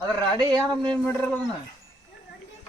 ಅದ್ರ ರಾಡಿ ಏನಮ್ಮ ಏನು ಮಾಡಿರಲ್ಲ ಅದನ್ನ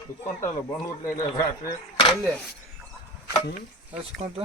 ಕುತ್ಕೊಂತಲ್ಲ ಬಂದು ಹುಟ್ಲಿಲ್ಲ ರಾತ್ರಿ ಎಲ್ಲಿ ಹಚ್ಕೊಂತ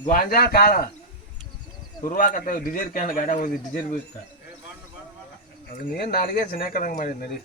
ಗೊಂಜಾಳ ಕಾಳ ಶುರುವಾಕತ್ತ ಡಿಜೇಲ್ ಕ್ಯಾನ್ ಗಾಡ್ಯಾಗ ಹೋಗಿ ಡಿಜೇಲ್ ಬಿಟ್ಟ ಅದನ್ನ ಏನು ನಾಲಿಗೆ ಸಿನ್ಯಾಕದಂಗೆ ಮಾಡಿ ನಡಿ.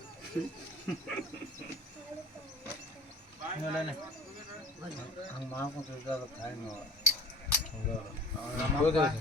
ಹಂಗೆ ಮಾಡ್ಕೊಂತಿದ್ದ ಟೈಮ್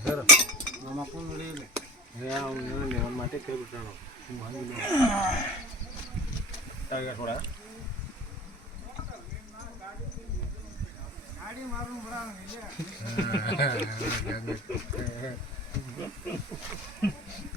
ಸರ್ ನಮ್ಮ ಅಪ್ಪನ ನೋಡಿಲ್ಲ ಒಂದು ಮಾತೆ ಕೇಳ್ಬಿಟ್ಟ ನಾವು ಹಂಗಿಲ್ಲ ಕೂಡ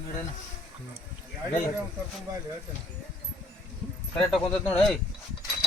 ನೋಡಣ. ಕರೆಕ್ಟ್ ಕುಂತತ್ ನೋಡಿ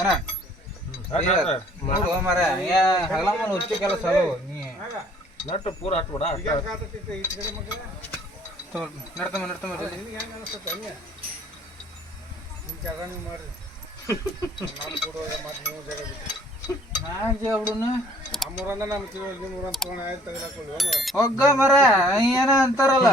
ಅಣ್ಣ. ನೋಡು ಮರ ಹಗಲಮ್ಮ ಹುಚ್ಚಿ ಕೆಲಸ ನೀ ನಟ್ಟು ಪೂರ ನಡ್ತಮ್ಮ ನಡ್ತಮ್ಮ ಹೋಗ ಮರ ಏನ ಅಂತಾರಲ್ಲ?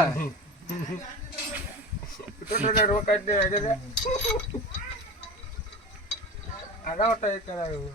ಅದ ಒಟ್ಟ ಐತಲ್ಲ ಇವು.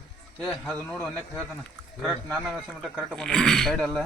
ಏ ಅದು ನೋಡು ಅನ್ನಕ್ಕೆ ಹೇಳ್ತಾನ. ಕರೆಕ್ಟ್ ನಾನು ಅನ್ಸೋ ಕರೆಕ್ಟ್ ಬಂದ ಸೈಡ್ ಅಲ್ಲ.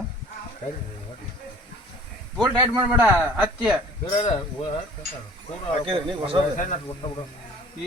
ಬೋಲ್ಟ್ ಆ್ಯಡ್ ಮಾಡಬೇಡ ಅತ್ಯ.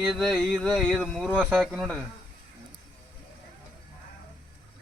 ಇದು ಇದು ಇದು ಮೂರು ವರ್ಷ ಹಾಕಿ ನೋಡ್ರಿ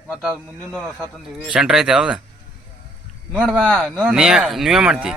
ಮತ್ತೆ ಅದು ಮುಂದಿನ ವರ್ಷ ತಂದಿವಿ. ಸೆಂಟ್ರ್ ಐತೆ ಹೌದಾ ನೋಡ್ಬಾ ನೋಡ್ ನೀ ನೀವೇ ಮಾಡ್ತಿ.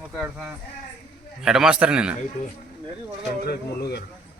ಮುಖ ಆಡ್ತಾನ ಹೆಡ್ ಮಾಸ್ತರ್ ನೀನು.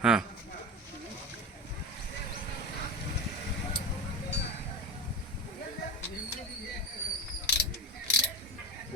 ಹಾಂ.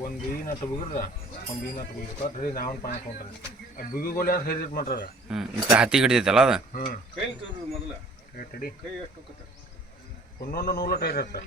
ಒಂದು ಬೀಗಿ ನಟ್ಟು ಬಿಗಿದ್ರ ಒಂದ್ ಬೀಗಿ ನಟ್ಟು ಬಿಗಿ ಕೊಟ್ರಿ ನಾವು ಕೊಂಡ್ರಿ ಆ ಬಿಗಿಗೋಲಿ ಅಂತ ಹೇರಿಟ್ ಮಾಡ್ರ ಹ್ಞೂ ಹತ್ತಿ ಹಿಡಿದೈತಲ್ಲ ಅದು? ಹ್ಮ್. ತಡಿ. ಒಂದೊಂದು ನೂಲ ಟೈರ್ ಇರ್ತ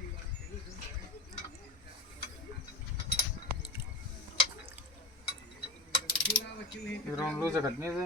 ಇದ್ರ ಒಂದು ಲೂಸ್ ಆಗತ್ತೆ ಇದು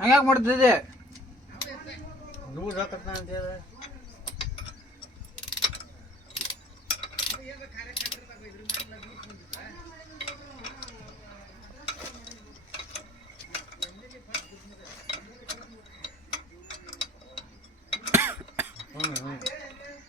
ಹಂಗ್ಯಾಕೆ ಮಾಡ್ತಿದ್ದೆ ಲೂಸ್ ಹಾಕತ್ತ ಅಂತ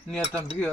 ನೀ ತಂಬಿಗೆ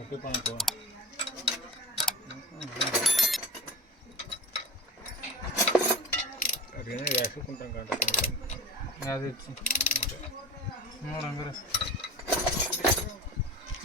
ಓಕೆ ಪಾನ ತಗೋ ಅದೇನೋ ಹಂಗಾರೆ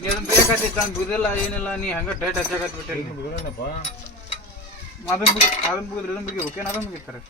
ಏನು ಬೇಕಾಗಿತ್ತು ಅಂತ ಬಿದಿಲ್ಲ ಏನಿಲ್ಲ ನೀ ಹಂಗೆ ಡೇಟ್ ಹಚ್ಚಾಕತ್ಬಿಟ್ಟೆ ಬಿಡೋಣಪ್ಪ ಅದನ್ನ ಅದನ್ನ ಬಿಗಿದ್ರೆ ಇದನ್ನ ಬಿಗಿ ಓಕೆನ ಅದನ್ನ ಬಿಗಿತಾರೆ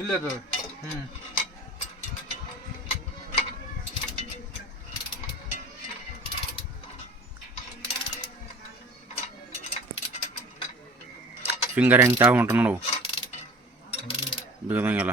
ಇಲ್ಲ ಅದು ಹ್ಞೂ ಫಿಂಗರ್ ಹೆಂಗೆ ತಾಗ ಹೊಂಟ ನೋಡು ಬಿಗದಂಗೆಲ್ಲ.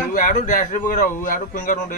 ಇವು ಎರಡು ಡ್ಯಾಶ್ ಬಿಗ್ರ ಇವು ಎರಡು ಫಿಂಗರ್ ನೋಡಿ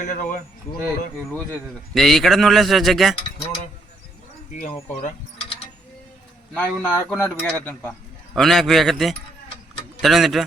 ಇವು ನೋಡು. ಲೂಸ್ ಇದೆ ಏ ಈ ಕಡೆ ನೋಡ್ಲ ಜಗ್ಗ? ನೋಡು. ಈಗ ನಾ ನಾಲ್ಕು ಹಾಕೊಂಡು ಬೇಕಾಗತ್ತೇನಪ್ಪ ಅವನೇ ಯಾಕೆ ಬೇಕಾಗತ್ತಿ ತಡೆ ಒಂದಿಟ್ಟು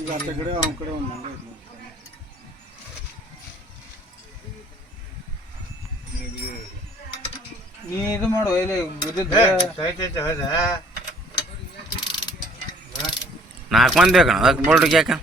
ಈಗ ಆಚೆ ಕಡೆ ಅವ್ನ ಕಡೆ ಒಂದು ನೀ ಇದು ಮಾಡು ಇಲ್ಲಿ ಬಿದ್ದಿದ್ದು ನಾಲ್ಕು ಮಂದಿ ಬೇಕಣ ಅದಕ್ಕೆ ಬೋಲ್ಡ್ ಯಾಕೆ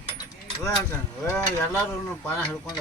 ಎಲ್ಲರೂ ಪಾನ ಹಿಡ್ಕೊಂಡ.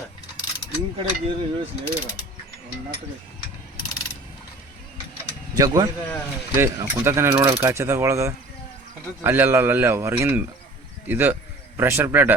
ನಿನ್ನ ಕಡೆ ಗೀರು ಇಳಿಸ್ಲಿ ಒಂದು ನಾಲ್ಕು ಜಗ್ಗು? ಏ ಕುಂತಾನೆ ನೋಡಲ್ಲ ಕಾಚದಾಗ ಒಳಗ ಅಲ್ಲೆಲ್ಲ ಅಲ್ಲೇ ಹೊರಗಿನ ಇದು ಪ್ರೆಷರ್ ಪ್ಲೇಟ್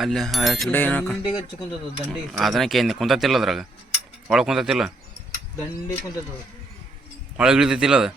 ಅಲ್ಲಿ ಕಡೆ ಅದನ್ನ ಕೇಂದ್ರ ಕುಂತತಿಲ್ಲ ಅದ್ರಾಗ. ಒಳಗೆ ಕುಂತತಿಲ್ಲ? ದಂಡಿ ಕುಂತದ ಒಳಗೆ ಇಳಿದಿಲ್ಲ ಅದು?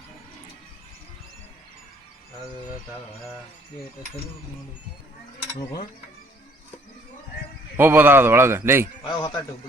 ಹೋಗ್ಬೋದಾ ಅದು ಒಳಗೆ. ಲೇ.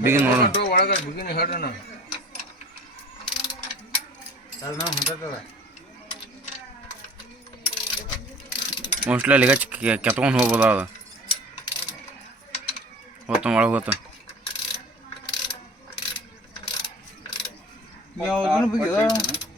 ಬಿಗಿನ್ ನೋಡು. ಒಳಗೆ ಬಿಗಿನ ಹೊಂಟದ ಮೋಸ್ಟ್ಲಿ ಅಲ್ಲಿಗೆ ಕೆತ್ಕೊಂಡು ಹೋಗ್ಬೋದ ಅದು. ಹೋತ ಒಳಗೆ ಹೋತ.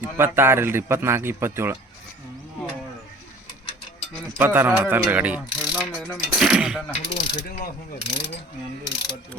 ಇಪ್ಪತ್ತಾರು ಇಲ್ರಿ, ಇಪ್ಪತ್ನಾಲ್ಕು, ಇಪ್ಪತ್ತೇಳು. ಇಪ್ಪತ್ತಾರು ಮಾತಾಡ್ರಿ ಗಾಡಿ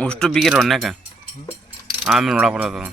ಅಷ್ಟು ಬಿಗಿರ ಒಣ್ಯಾಕ ಆಮೇಲೆ ನೋಡಕ್ ಬರ್ತದ ಅದು.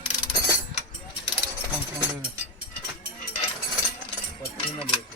ಆಚೆ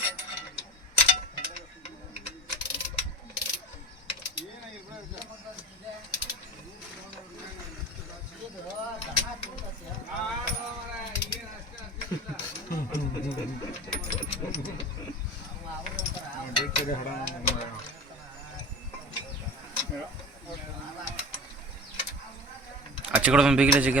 ಕಡೆ ಒಂದು ಬಿಗಿಲ ಚಿಕ್ಕ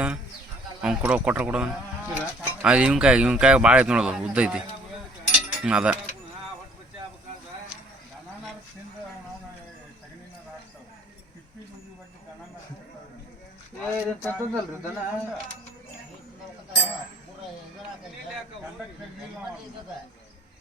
ಅವ್ನು ಕೊಡೋ ಕೊಟ್ರೆ ಕೊಡೋದನ್ನ ಅದು ಇವನ್ ಕಾಯಿ ಇವನ್ ಕಾಯಿ ಭಾಳ ಐತಿ ನೋಡೋದು ಉದ್ದ ಐತಿ. ಹ್ಞೂ ಅದ.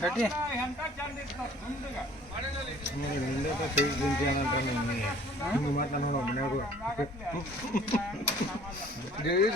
ಕಟ್ಟಿ.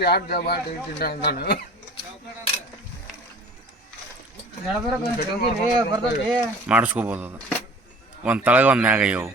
ಯಾರು ಅಂತಾನೆ ಮಾಡಿಸ್ಕೋಬೋದು ಅದು. ಒಂದು ತಳಗ ಒಂದು ಮ್ಯಾಗ ಅಯ್ಯವು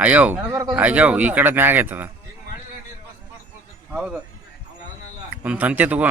ಅಯ್ಯವ್ ಅಯ್ಯವ್ ಈ ಕಡೆ ಮ್ಯಾಗ ಐತದ ಹೌದು. ಒಂದು ತಂತಿ ತಗೋ.